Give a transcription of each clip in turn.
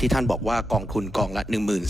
ที่ท่านบอกว่ากองทุนกองละ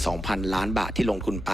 12,000 ล้านบาทที่ลงทุนไป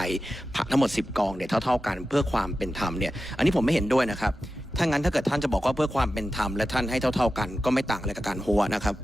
ทั้งหมด 10 กองเนี่ยเท่า ๆ กันเพื่อความเป็นธรรมเนี่ยอันนี้ผมไม่เห็นด้วยนะครับถ้างั้นถ้าเกิดท่านจะบอกว่าเพื่อความเป็นธรรมและท่านให้เท่า ๆ กันก็ไม่ต่างอะไรกับการหัวนะครับ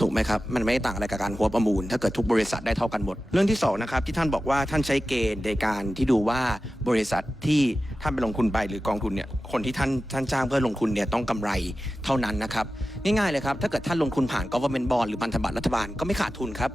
ถูกไหมครับ มันไม่ได้ต่างอะไรกับการหัวประมูล ถ้าเกิดทุกบริษัทได้เท่ากันหมด เรื่องที่สองนะครับที่ท่านบอกว่าท่านใช้เกณฑ์ในการที่ดูว่าบริษัทที่ ท่านไปลงทุนไปหรือกองทุนเนี่ยคนที่ท่านท่านจ้างเพื่อลงทุนเนี่ยต้องกำไรเท่านั้นนะครับง่ายๆเลยครับถ้าเกิดท่านลงทุนผ่าน government bond หรือพันธบัตรรัฐบาลก็ไม่ขาดทุนครับ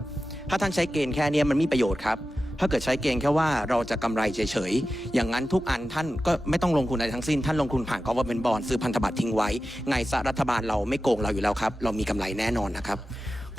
ถ้าท่านใช้เกณฑ์แค่เนี้ยมันมีประโยชน์ครับถ้าเกิดใช้เกณฑ์แค่ว่าเราจะกำไรเฉยๆ อย่างนั้นทุกอันท่านก็ไม่ต้องลงทุนอะไรทั้งสิ้น ท่านลงทุนผ่าน government bond ซื้อพันธบัตรทิ้งไว้ ไงซะรัฐบาลเราไม่โกงเราอยู่แล้วครับ เรามีกำไรแน่นอนนะครับ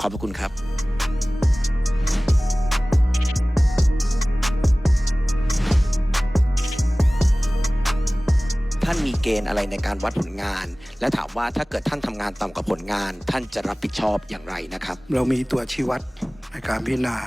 ขอบพระคุณครับ ท่านมีเกณฑ์อะไรในการวัดผลงาน และถามว่าถ้าเกิดท่านทำงานต่ำกว่าผลงาน ท่านจะรับผิดชอบอย่างไรนะครับ เรามีตัวชี้วัดในการพิจารณา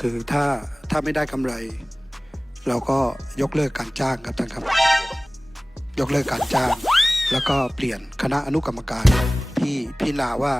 คือถ้าถ้าไม่ได้กำไร เราก็ยกเลิกการจ้างครับท่านครับ ยกเลิกการจ้าง แล้วก็เปลี่ยนคณะอนุกรรมการที่พิจารณาว่า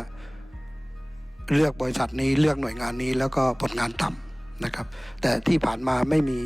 เลือกบริษัทนี้เลือกหน่วยงานนี้แล้วก็ผลงานต่ำนะครับ แต่ที่ผ่านมาไม่มี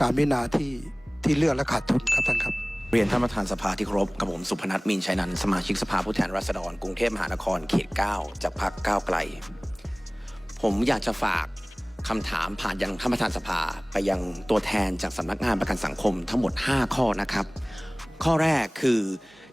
การพิจารณาที่ ที่เลือกและขาดทุนครับท่านครับ เรียนท่านประธานสภาที่เคารพกับผมสุพนัทมีนชัยนันท์สมาชิกสภาผู้แทนราษฎรกรุงเทพมหานครเขต 9 จากพรรคก้าวไกล ผมอยากจะฝากคำถามผ่านยังท่านประธานสภาไปยังตัวแทนจากสำนักงานประกันสังคมทั้งหมด 5 ข้อนะครับ ข้อแรกคือ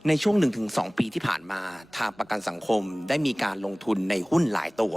ในช่วง 1-2 ปีที่ผ่านมาทางประกันสังคมได้มีการลงทุนในหุ้นหลายตัว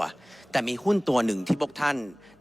แต่มีหุ้นตัวหนึ่งที่พวกท่าน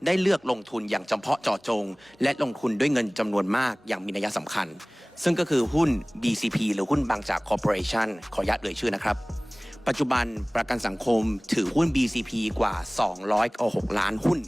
ได้เลือกลงทุนอย่างจำเพาะเจาะจง และลงทุนด้วยเงินจำนวนมากอย่างมีนัยสำคัญ ซึ่งก็คือหุ้น BCP หรือหุ้นบางจากคอร์ปอเรชันขออนุญาตเอ่ยชื่อนะครับ ปัจจุบันประกันสังคมถือหุ้น BCP กว่า 206 ล้านหุ้น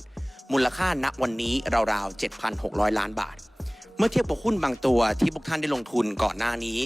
มูลค่าณวันนี้ราวๆ 7,600 ล้านบาท เมื่อเทียบกับหุ้นบางตัวที่พวกท่านได้ลงทุนก่อนหน้านี้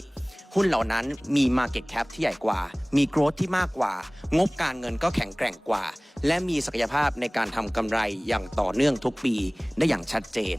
หุ้นเหล่านั้นมี Market Cap ที่ใหญ่กว่า มี Growth ที่มากกว่า งบการเงินก็แข็งแกร่งกว่า และมีศักยภาพในการทำกำไรอย่างต่อเนื่องทุกปีได้อย่างชัดเจน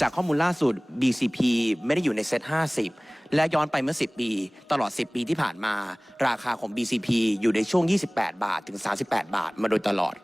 จากข้อมูลล่าสุด BCP ไม่ได้อยู่ในเซ็ต50 และย้อนไปเมื่อ 10 ปี ตลอด 10 ปีที่ผ่านมา ราคาของ BCP อยู่ในช่วง 28 บาทถึง 38 บาท มาโดยตลอด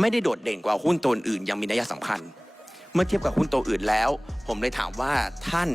ไม่ได้โดดเด่นกว่าหุ้นตัวอื่นอย่างมีนัยสำคัญ เมื่อเทียบกับหุ้นตัวอื่นแล้ว ผมเลยถามว่าท่าน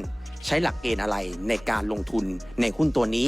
ใช้หลักเกณฑ์อะไรในการลงทุนในหุ้นตัวนี้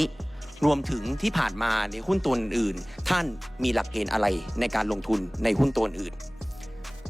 รวมถึงที่ผ่านมาในหุ้นตัวอื่น ท่านมีหลักเกณฑ์อะไรในการลงทุนในหุ้นตัวอื่น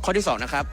ข้อที่2นะครับ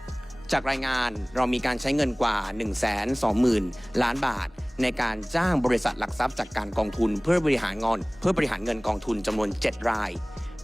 จากรายงานเรามีการใช้เงินกว่า 1 2 0 0 0 0 ล้านบาท ในการจ้างบริษัทหลักทรัพย์จากการกองทุนเพื่อบริหารงอนเพื่อบริหารเงินกองทุนจำนวน 7 ราย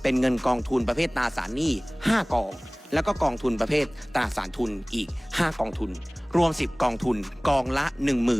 เป็นเงินกองทุนประเภทตราสารหนี้ 5 กอง แล้วก็กองทุนประเภทตราสารทุนอีก 5 กองทุน รวม 10 กองทุนกองละ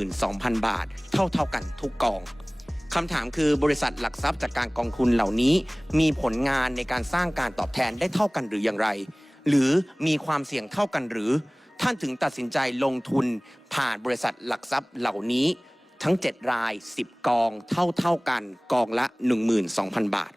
12,000 บาท เท่าเท่ากันทุกกองคำถามคือบริษัทหลักทรัพย์จากการกองทุนเหล่านี้ มีผลงานในการสร้างการตอบแทนได้เท่ากันหรืออย่างไร หรือมีความเสี่ยงเท่ากันหรือ ท่านถึงตัดสินใจลงทุนผ่านบริษัทหลักทรัพย์เหล่านี้ทั้ง 7 ราย 10 กองเท่าเท่ากันกองละ 12,000 บาท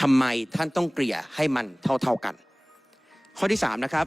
ทำไมท่านต้องเกลี่ยให้มันเท่าเท่ากัน ข้อที่ 3 นะครับ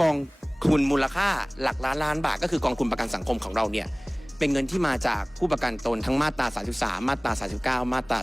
กอง ทุนมูลค่าหลักล้านล้านบาท ก็คือกองทุนประกันสังคมของเราเนี่ยเป็นเงินที่มาจากผู้ประกันตนทั้งมาตรา 33 มาตรา 39 มาตรา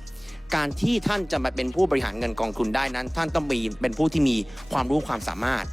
40 การที่ท่านจะมาเป็นผู้บริหารเงินกองทุนได้นั้น ท่านต้องมีเป็นผู้ที่มีความรู้ความสามารถ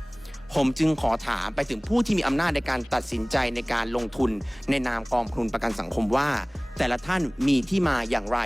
ผมจึงขอถามไปถึงผู้ที่มีอำนาจในการตัดสินใจในการลงทุนในนามกองทุนประกันสังคมว่า แต่ละท่านมีที่มาอย่างไร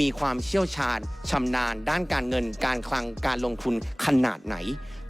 มีความเชี่ยวชาญชำนาญ ด้านการเงินการคลังการลงทุนขนาดไหน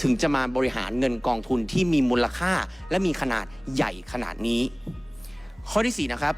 ถึงจะมาบริหารเงินกองทุนที่มีมูลค่า และมีขนาดใหญ่ขนาดนี้ ข้อที่4นะครับ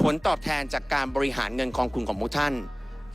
ผลตอบแทนจากการบริหารเงินกองทุนของพวกท่าน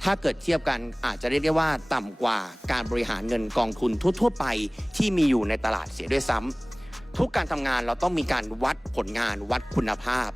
ถ้าเกิดเทียบกันอาจจะเรียกได้ว่าต่ำกว่าการบริหารเงินกองทุนทั่ว ๆ ไปที่มีอยู่ในตลาดเสียด้วยซ้ำทุกการทำงานเราต้องมีการวัดผลงานวัดคุณภาพ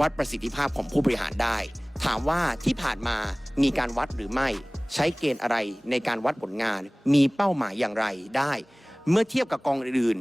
วัดประสิทธิภาพของผู้บริหารได้ ถามว่าที่ผ่านมามีการวัดหรือไม่ ใช้เกณฑ์อะไรในการวัดผลงาน มีเป้าหมายอย่างไรได้ เมื่อเทียบกับกองอื่น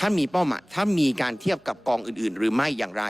ท่านมีเป้าหมายถ้ามีการเทียบกับกองอื่น ๆ หรือไม่อย่างไร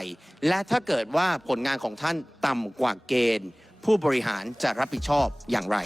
และถ้าเกิดว่าผลงานของท่านต่ำกว่าเกณฑ์ ผู้บริหารจะรับผิดชอบอย่างไร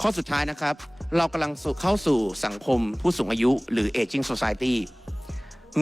ข้อสุดท้ายนะครับ เรากำลังเข้าสู่สังคมผู้สูงอายุ หรือ aging society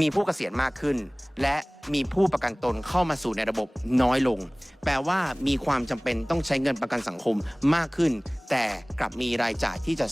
มีผู้เกษียณมากขึ้น และ มีผู้ประกันตนเข้ามาสู่ในระบบน้อยลง แปลว่ามีความจำเป็นต้องใช้เงินประกันสังคมมากขึ้น แต่กลับมีรายจ่ายที่จะ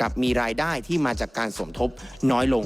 กลับมีรายได้ที่มาจากการสมทบน้อยลง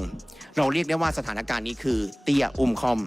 เราเรียกได้ว่าสถานการณ์นี้คือเตี้ยอุ้มคอม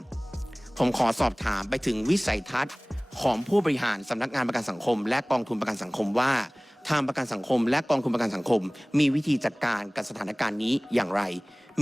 ผมขอสอบถามไปถึงวิสัยทัศน์ของผู้บริหารสำนักงานประกันสังคม และกองทุนประกันสังคมว่า ทางประกันสังคม และกองทุนประกันสังคม มีวิธีจัดการกับสถานการณ์นี้อย่างไร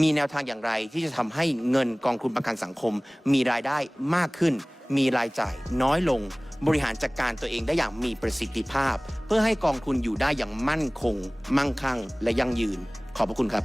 มีแนวทางอย่างไรที่จะทำให้เงินกองทุนประกันสังคม มีรายได้มากขึ้น มีรายจ่ายน้อยลง บริหารจัดการตัวเองได้อย่างมีประสิทธิภาพ เพื่อให้กองทุนอยู่ได้อย่างมั่นคง มั่งคั่ง และยั่งยืน ขอบพระคุณครับ